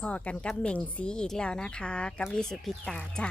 พอกันกับเหม่งสีอีกแล้วนะคะ กับวิสุพิตาจ้ะ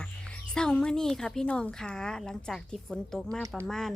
เศร้าเมื่อนี้ค่ะพี่น้องคะหลังจากที่ฝนตกมากประมาณ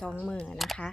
สองมือนะคะ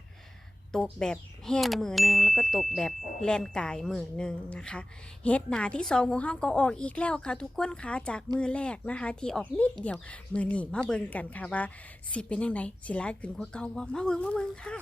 ตกแบบแห้งมือหนึงแล้วก็ตกแบบแลนกายมือหนึงนะคะเฮ็ดหนาที่สองของห้องก็ออกอีกแล้วค่ะ ทุกคนคะจากมือแรกนะคะ ที่ออกนิดเดียวมือนี้มาเบิ่งกันค่ะว่าสิเป็นยังไงสิร้ายขึ้นกว่าเก่าบ่มาเบิ่งมาเบิ่งค่ะ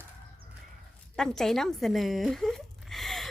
ตั้งใจนำเสนอ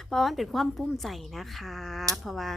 เพราะวันเป็นความภูมิใจนะคะ เพราะว่า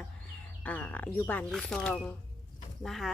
อยู่บ้านอยู่ซองนะคะ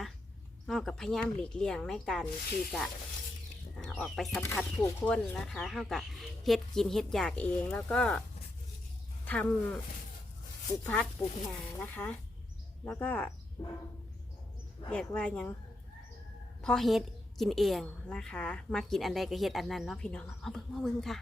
นอกกับพยายามหลีกเลี่ยงในการที่จะอออกไปสัมผัสผู้คนนะคะเท่ากับเฮ็ดกินเฮ็ดอยากเองแล้วก็ทำปลูกพักปลูกหญ้านะคะ แล้วก็เรียกว่ายังพอเฮ็ดกินเองนะคะ มากินอันใดก็เฮ็ดอันนั้นเนาะพี่น้องมาเบิ่งมาเบิ่งค่ะ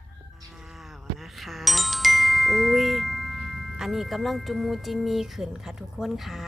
ว้าวนะคะ อุ้ย อันนี้กำลังจุมูจิมีขึ้นค่ะทุกคนค่ะ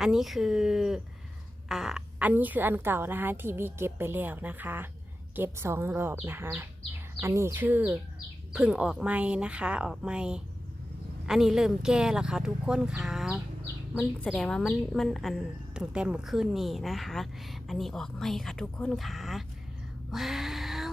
อันนี้คืออ่าอันนี้คืออันเก่านะคะ ที่วีเก็บไปแล้วนะคะ เก็บสองรอบนะคะ อันนี้คือพึ่งออกใหม่นะคะ ออกใหม่อันนี้เริ่มแก่แล้วค่ะทุกคนค่ะ มันแสดงว่ามันมันอันตั้งแต่เมื่อคืนนี้นะคะ อันนี้ออกใหม่ค่ะทุกคนค่ะ ว้าว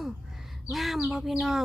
งามบ่พี่น้อง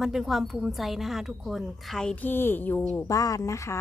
มันเป็นความภูมิใจนะคะทุกคนใครที่อยู่บ้านนะคะ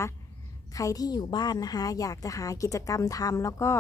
ใครที่อยู่บ้านนะคะ อยากจะหากิจกรรมทำแล้วก็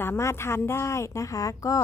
สามารถทานได้นะคะ ก็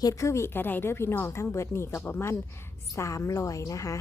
เฮ็ดคือวิกระไดเด้อพี่น้องทั้งเบิดนี่กับประมาณสามรอยนะคะ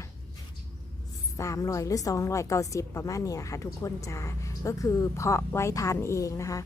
สามรอยหรือสองรอยเก้าสิบประมาณนี้นะคะทุกคนจ้าก็คือเพาะไว้ทานเองนะคะ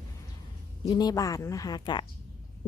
อยู่ในบ้านนะคะกะ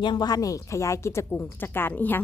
ยังบ่ทันนี่ขยายกิจกุงกิจการอีหยัง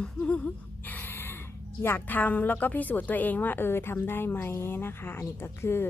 อยากทำแล้วก็พิสูจน์ตัวเองว่าเออทำได้ไหมนะคะ อันนี้ก็คือ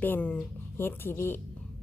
เป็นเห็ดทีวี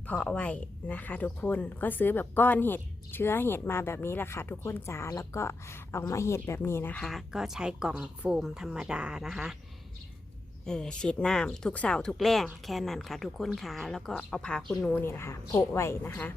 เพาะไว้นะคะ ทุกคนก็ซื้อแบบก้อนเห็ดเชื้อเห็ดมาแบบนี้แหละค่ะทุกคนจ๋าแล้วก็เอามาเห็ดแบบนี้นะคะ ก็ใช้กล่องโฟมธรรมดานะคะเออฉีดน้ำทุกเสาร์ทุกแรงแค่นั้นค่ะ ทุกคนค่ะแล้วก็เอาผ้าคุณนูนี่แหละค่ะโพกไว้นะคะ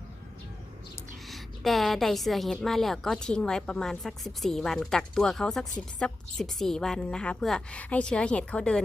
แต่ได้เสือเห็ดมาแล้วก็ทิ้งไว้ประมาณสัก 14 วัน กักตัวเขาสัก10สัก14 วันนะคะ เพื่อให้เชื้อเห็ดเขาเดิน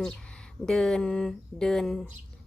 เดินเดิน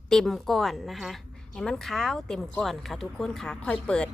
เต็มก้อนนะคะให้มันขาวเต็มก้อนค่ะ ทุกคนค่ะค่อยเปิด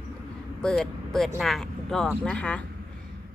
เปิดเปิดหน้าดอกนะคะ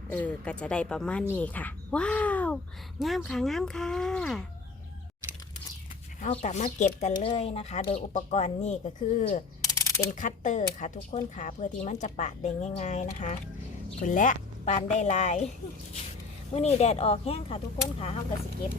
เออก็จะได้ประมาณนี้ค่ะ ว้าวงามค่ะงามค่ะเอากลับมาเก็บกันเลยนะคะ โดยอุปกรณ์นี่ก็คือ เป็นคัตเตอร์ค่ะทุกคนค่ะเพื่อที่มันจะปาดได้ง่าย ๆนะคะผลและปานได้ลายเมื่อนี้แดดออกแห้งค่ะทุกคนค่ะเฮาก็สิเก็บ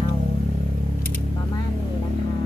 เอาประมาณนี้นะคะ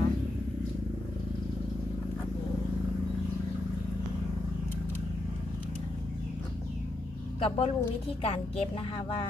กับบรู้วิธีการเก็บนะคะว่า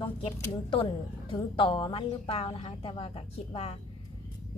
ต้องเก็บถึงต้นถึงต่อมันหรือเปล่านะคะ แต่ว่าก็คิดว่า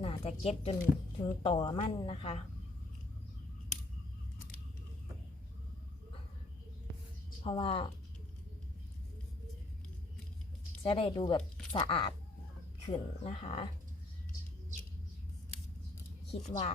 น่าจะเก็บจนถึงต่อมันนะคะ เพราะว่า จะได้ดูแบบสะอาดขึ้นนะคะ คิดว่า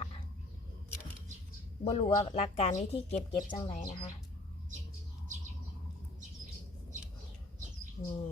บรู้ว่าหลักการวิธีเก็บเก็บจังไรนะคะนี่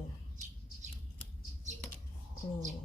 นี่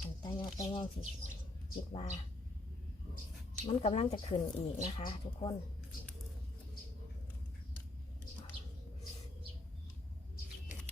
อันใต้ยอดใต้ย่างสิคิดว่า มันกำลังจะขึ้นอีกนะคะ ทุกคน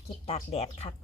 เก็บตากแดดคัก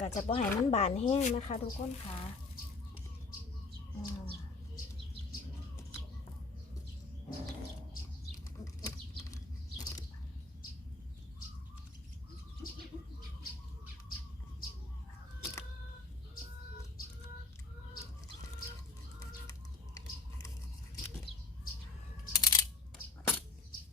ก็จะบ่ให้มันบานแห้งนะคะ ทุกคนค่ะอืม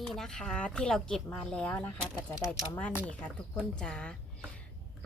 นี่นะคะที่เราเก็บมาแล้วนะคะ ก็จะได้ประมาณนี้ค่ะ ทุกคนจ้า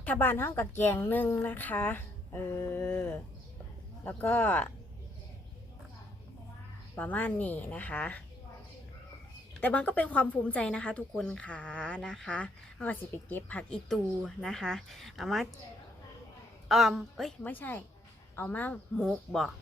ถ้าบ้านเฮากับแกงหนึ่งนะคะเออแล้วก็ ประมาณนี้นะคะ แต่มันก็เป็นความภูมิใจนะคะ ทุกคนค่ะนะคะเอาก็สิไปเก็บผักอีตูนะคะเอามาออมเอ้ยไม่ใช่ เอามาหมกบอก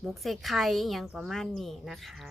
หมกใส่ไข่อย่างประมาณนี้นะคะ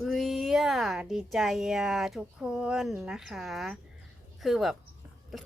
อุ้ยดีใจอะทุกคนนะคะ คือแบบ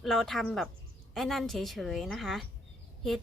เราทำแบบไอ้นั่นเฉยๆนะคะเฮ็ด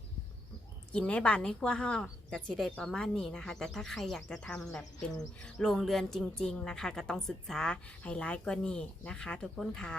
กินในบ้านในครัวเฮากับสิได้ประมาณนี้นะคะ แต่ถ้าใครอยากจะทำแบบเป็นโรงเรือนจริง ๆนะคะ ก็ต้องศึกษาไฮไลท์กว่านี้นะคะ ทุกคนคะ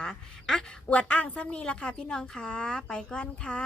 อะอวดอ้างซ้ำนี้ละค่ะพี่น้องคะไปก่อนค่ะ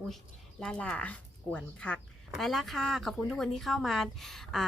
อุ้ยลาลากวนคัก ไปแล้วค่ะ ขอบคุณทุกคนที่เข้ามา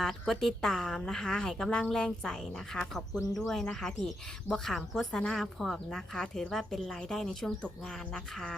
ากดติดตามนะคะให้กำลังแรงใจนะคะ ขอบคุณด้วยนะคะ ที่บวขามโฆษณาพร้อมนะคะ ถือว่าเป็นรายได้ในช่วงตกงานนะคะ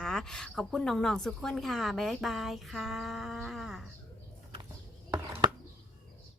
ขอบคุณน้องๆทุกคนค่ะ บ๊ายบายค่ะ